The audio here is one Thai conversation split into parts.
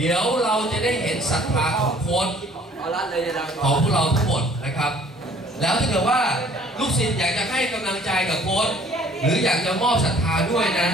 เดี๋ยวเราจะได้เห็นศรัทธาของโค้ดของพวกเราทั้งหมดนะครับ แล้วถ้าเกิดว่าลูกศิษย์อยากจะให้กำลังใจกับโค้ดหรืออยากจะมอบศรัทธาด้วยนะ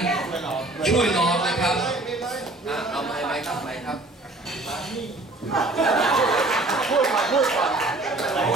ช่วยน้องนะครับเอาไม้ไมครับไม้ครับพูดก่อนพูดก่อน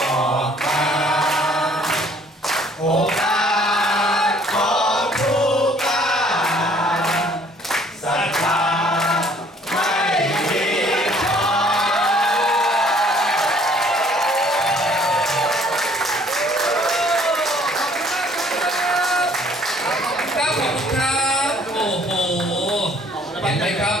ครับ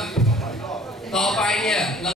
ต่อไปเนี่ย